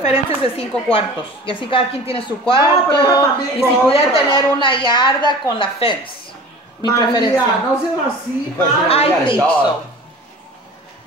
preferencia es de cinco cuartos. Y así cada quien tiene su cuarto. y si pudiera tener una yarda con la fence. Mi María, preferencia. no seas así. I think so.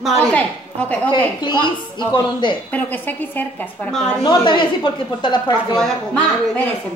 Mari. Ok, ok, ok. Ok, please, y con un D. Pero que esté aquí cerca para Mari. No, está bien, sí, porque por toda la Para que vaya a comer. Ma, espérese.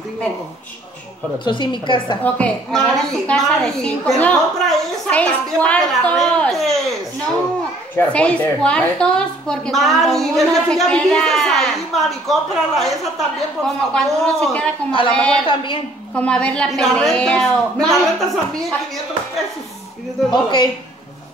Eso sí, mi casa. Ok, Mari, tu casa Mari, de cinco. pero no, compra esa seis también para que la cuartos. No, a seis there, cuartos porque cuando Mari, ves uno se ya viviste ahí, queda. Mari, cómprala esa también, por Como favor. cuando uno se queda como a, A ver, también. como a ver la Y la pelea rentas, o. me la Ma, rentas a mí en 500 pesos. 500 Ok.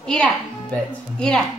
Mira, Bet. mira.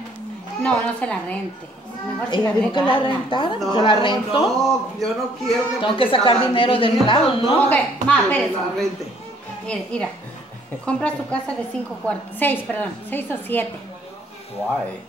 No, no se la rente. Mejor se Ella la dijo que la rentara. No, ¿Se la rentó? No, yo no quiero que Tengo que sacar dinero de mi 500, lado, ¿no? Ok, ma, espérese. la rente. Mira, mira. Compras tu casa de cinco cuartos. Seis, perdón. Seis o siete. Why?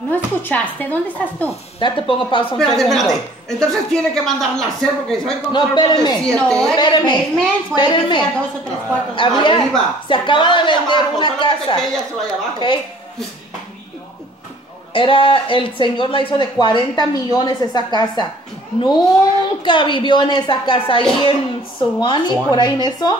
¿No escuchaste? ¿Dónde estás tú? Ya te pongo pausa un Espérate, segundo. espérate. Entonces tiene que mandarla a hacer porque se va a encontrar No, siete. No, dos o tres cuartos. Había- Arriba. se acaba de vender una casa. que ella se vaya abajo. Era, el señor la hizo de 40 millones esa casa. Nunca vivió en esa casa ahí en Suwannee, Suwannee. por ahí en eso.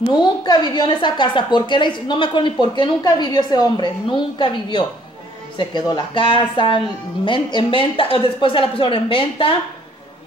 Nunca vivió en esa casa. ¿Por qué la hizo? No me acuerdo ni por qué nunca vivió ese hombre. Nunca vivió. Se quedó la casa en venta. Después se la pusieron en venta.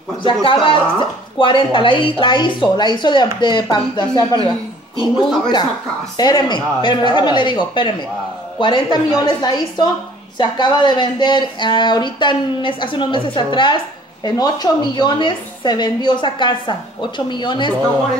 ¿Cuánto Se acaba costaba? se- 40, la, hi- 40 la hizo, la hizo de, de, pa- de hacia para arriba. Y ¿Cómo estaba nunca, espéreme, Ah, espéreme, déjame le digo, espéreme. Wow. 40 Very millones nice. la hizo, se acaba de vender ah, ahorita, en hace unos meses Ocho. atrás, en 8 millones se vendió esa casa. 8 millones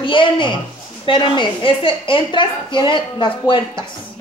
tiene, espéreme, ese, entras, tiene las puertas.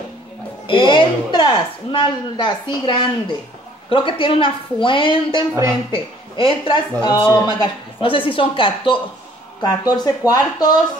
Entras, una así grande. Creo que tiene una fuente enfrente. Entras, No, oh my gosh. No sé si son 14, 14 cuartos.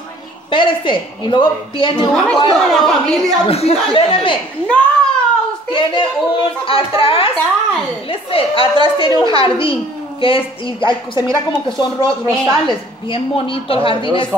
Espérese. Y luego Ok. tiene No, un cuarto. la familia. Espérame. ¡No! Usted Tiene sí me un comienza a contar atrás. Listen, atrás tiene un jardín. Que es, y hay- se mira como que son ro- rosales. Bien bonito el Uh, jardín ese.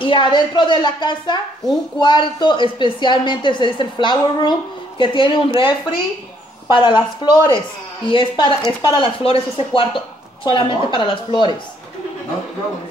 Y, y adentro de la casa, un cuarto especialmente, se dice el flower room, que tiene un refri para las flores. Y es para, es para las flores ese cuarto, solamente para las flores.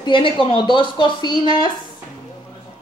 Tiene como dos cocinas.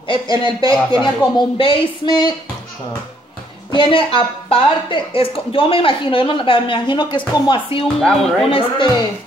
En el Ah, tenía sí. como un basement. Tiene aparte, es, yo me imagino, yo no, me imagino que es como así un, one, right? un No, no, no. este.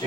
Sí,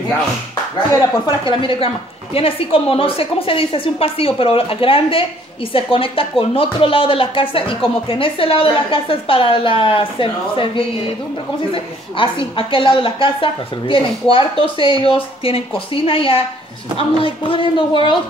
era por fuera que la mire grandma. Tiene así como, no sé cómo se dice, así un pasillo, pero grande y se conecta con otro lado de la casa y como que en ese lado de la casa es para la ser- servidumbre, ¿cómo se dice? Así, aquel lado de la casa. Tienen cuartos ellos, tienen cocina ya. I'm like, what in the world?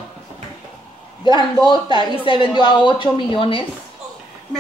Grandota y se vendió a 8 millones.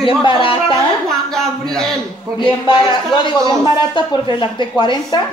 Bien barata. cómprala de Juan Gabriel. porque Bien barata, yo digo bien barata porque la de 40,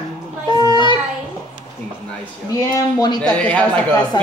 Thing's nice, yo. bien bonita que está esa casa.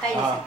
cállese.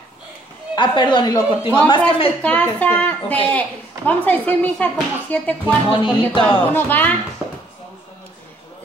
Ah, perdón, y lo continúo. Más Compras que me. tu casa ok. de, vamos a decir, mija, como siete cuartos, porque bonito. cuando uno va,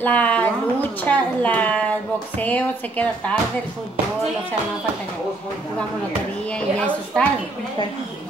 la lucha, la, el boxeo, se queda tarde, el fútbol, o sea, no falta que jugamos lotería y eso es tarde.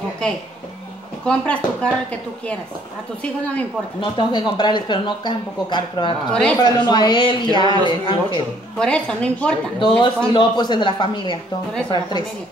Ok. Compras tu carro el que tú quieras. A tus hijos no me importa. No tengo que comprarles, pero no un poco caro. Pero Ah. que comprarle uno a él y a Ángel. Por eso, no importa. Dos y luego pues el de la familia. Tengo Por que eso, la tres. familia.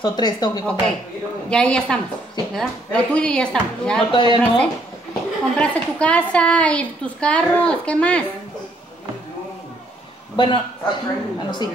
Son tres, tengo que Ok, comprar. ya ahí ya estamos, ¿verdad? Lo tuyo ya estamos. Ya No, todavía no. compraste, compraste tu casa y tus carros, ¿qué más? Bueno, bueno, sí.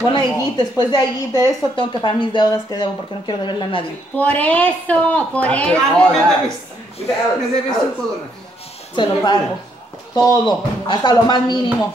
Bueno, allí, después de allí, de eso, tengo que pagar mis deudas que debo porque no quiero deberle a nadie. Por eso, por After eso. A all mí me debes. Me debes 5 dólares. Se lo pago. Todo, hasta lo más mínimo.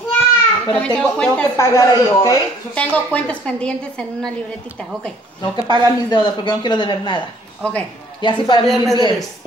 Pero tengo, tengo tengo que pagar ahí, ¿ok? Tengo cuentas pendientes en una libretita, ok, Tengo que pagar mis deudas porque no quiero deber nada. ok. Y así para vivir me debes.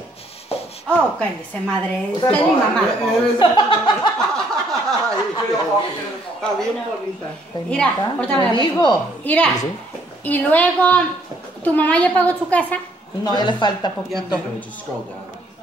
Oh, cállese, madre. Usted es mi mamá. Está bien bonita. Mira, ahorita me digo. Mira, y luego, ¿tu mamá ya pagó su casa? No, ya le falta poquito.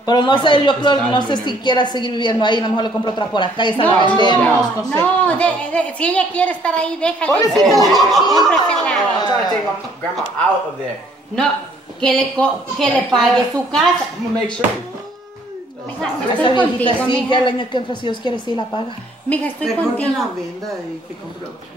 Pero no sé, yo creo, no sé si quiera seguir viviendo ahí, a lo mejor le compro otra por acá y esa la vendemos, no sé. no, de- de- si ella quiere estar ahí, déjala. Pobrecita. I'm Cómprasela. trying to take my grandma out of there. No, que le, co- que le pague su casa. I'm gonna make sure. Mi- mija, Esa estoy viejita contigo, sí, ya el mija. año que entra, si Dios quiere, sí la paga. Mija, estoy Mejor que la contigo. venda y que compre otra.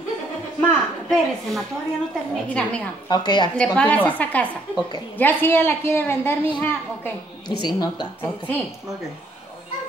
Ma, espérese, ma, todavía no terminé. Mira, mija. Ok, ya, Le pagas continúa. esa casa. Ok. Ya si ella la quiere vender, mija, ok. Y sí, nota. Sí, ok. sí, Ok.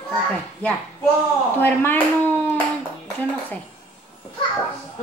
ok, ya. Tu hermano, yo no sé.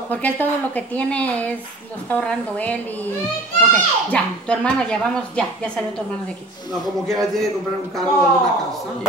Porque él todo lo que tiene es, lo está ahorrando él y... Ok, ya, tu hermano, ya vamos, ya, ya salió tu hermano de aquí. No, como quiera tiene que comprar un carro o una casa.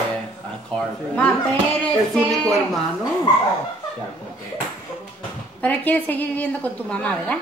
Yeah, a car. Ma, Es tu único hermano. Yeah. Pero él quiere seguir viviendo con tu mamá, ¿verdad?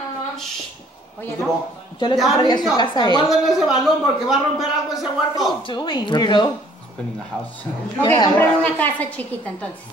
Oye, ¿no? Yo le Ya, compraría su niño, casa a él. guarden ese balón porque va a romper algo ese huerco. Doing, weirdo. Putting the house. Ok, compren una casa chiquita entonces.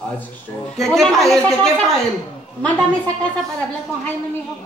Oh, it's straight. Que Oye, quepa mándame él, esa que casa. quepa él. Mándame esa casa para hablar con Jaime, mijo. Oh,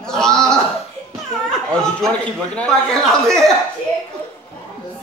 did you want to keep looking at Para que la vea.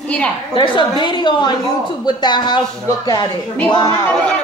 Mira, There's a video on YouTube with that house. Look at it. Wow.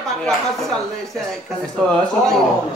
calentón. Esto, esto.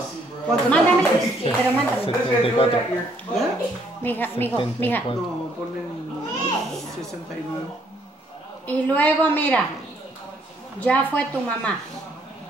¿Cuánto mándame, pero mándame. 74. ¿Eh? Mija, mijo, mija. No, ponen 69. Y luego, mira, ya fue tu mamá.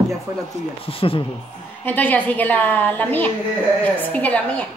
Ya fue la tuya. Entonces ya sigue la, la mía. Sigue la mía.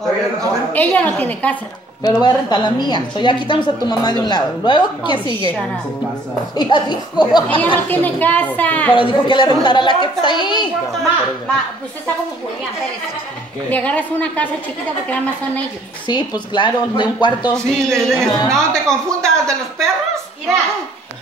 A ver, a ver. Ella no tiene casa. Pero voy a rentar la mía. So ya quitamos a tu mamá de un lado. Luego, ¿quién sigue? Ella dijo. Ella no tiene Pero casa. dijo que le rentara la que está ahí. Ma, ma, usted está como Julián, espérese. Le agarras una casa chiquita porque nada más son ellos. Sí, pues claro, de un cuarto. Sí, de, de- no te confundas de los perros. Mira,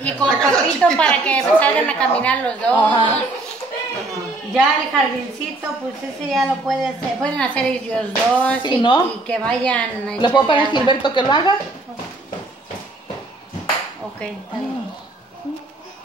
y con papito para que salgan a caminar los dos. Ya el jardincito, pues ese ya lo puede hacer, pueden hacer ellos dos Sí, y, ¿no? y que vayan. ¿Le puedo pagar a. Gilberto que lo haga? Ok, está bien.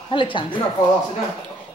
Dale chance.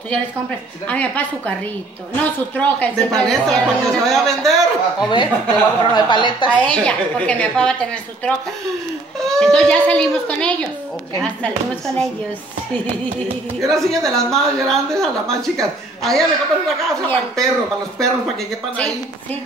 Tú ya les compras a mi papá su carrito, no su troca, el De paletas decía para que se vaya a vender. A ver, te voy a comprar una de paletas. A ella, porque mi papá va a tener su troca. Entonces ya salimos con ellos. Ya salimos con ellos. Y ahora siguen de las más grandes a las más chicas. A ella le compran una casa para el perro, para los perros, para que quepan Sí, ahí. sí.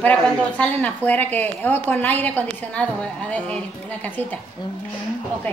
Para cuando salen afuera, que o con aire acondicionado, a ver, el- la casita. Ok.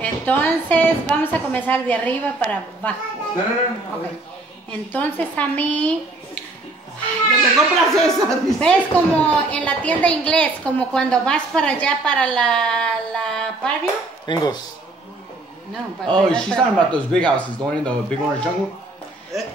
Entonces, vamos a comenzar de arriba para abajo. Ok. Entonces, a mí, ¿Me compras esa? ¿ves como en la tienda inglés, como cuando vas para allá, para la, la Parview? Ingles. No, para Oh, she's talking about those big houses, one in the big orange jungle.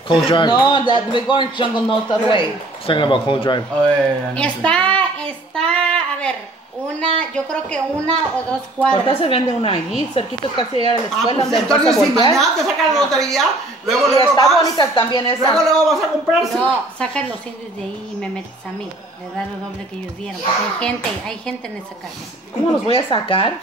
Cold Drive. No, that big orange jungle no the way. He's talking about Cold Drive. Oh, yeah, yeah, I know. Está, está, a ver, una, yo creo que una o dos Ahorita cuadras. se vende una allí, cerquita casi llegar a la Ah, escuela pues donde entonces si mañana te sacan la lotería, luego Y luego está vas, bonita también esa. Luego luego vas a comprarse. No, sacas los indios de ahí y me metes a mí. Le das lo doble que ellos dieron. Porque hay gente, hay gente en esa casa. ¿Cómo los voy a sacar?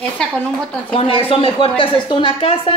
Esa con un botoncito. Con eso mejor te haces tú una casa.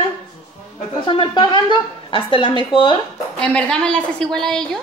¿Estás mal pagando? Hasta la mejor. ¿En verdad me la haces igual a ellos?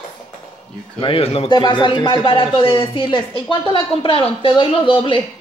No, ellos no Te va a salir más barato de decirles, ¿en cuánto la compraron? Te doy lo doble.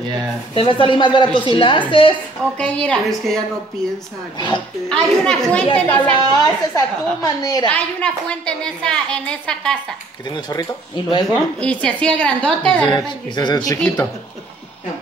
Yeah. Te va a salir más barato si la haces. Ok, mira. Pero es que ella no piensa. que no te- Hay una Y fuente en hasta la esa. haces a tu manera. Hay una fuente en esa, en esa casa. ¿Que tiene un chorrito? Y luego, Y se hacía grandote, de Y se- repente. y se hace chiquito.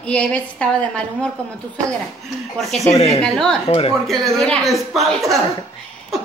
Y hay veces estaba de mal humor como tu suegra. Porque tiene calor. pobre. Porque le duele la espalda.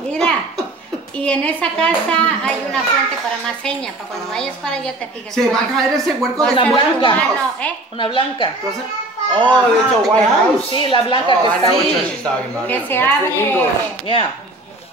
Mira, y en esa casa hay una fuente para más seña, para cuando vayas para allá te fijas. Se va a caer ese huerco de una Vas a ver tu blanca. mano, ¿eh? Una blanca. Entonces, Oh, it's a white house. Sí, la blanca Oh, que está ahí. she's talking about. Que se abre. Yeah.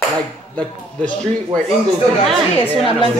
Like the the street where Ingles. Sí, es una blanca.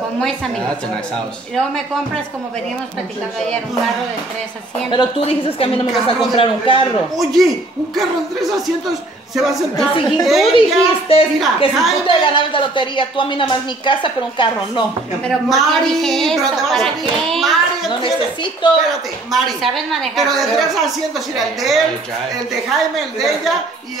Como esa, Yeah, amiga. that's a nice house. Luego me compras, como veníamos platicando ayer, un carro de tres asientos. Pero tú dijiste que a mí no me vas a comprar de- un carro. Oye, un carro en tres asientos se va a sentar. Si tú dijiste Mira, que si tú te ganabas la lotería, tú a mí nada más mi casa, pero un carro no. Pero ¿por qué Mari, dije pero te vas ¿Para a salir. qué? Mari, No entiende. necesito. Espérate, Mari. Si sabes manejar. Pero de tres asientos, mira, el de él, el de Jaime, el de ella y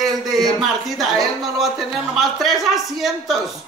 el de Martita. Él no lo va a tener nomás tres asientos.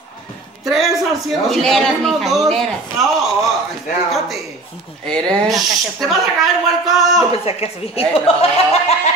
Tres asientos. Hileras, uno, mija, dos. hileras. No, explícate. Is. Blanca se Te vas a caer, Yo huerco. pensé que es no.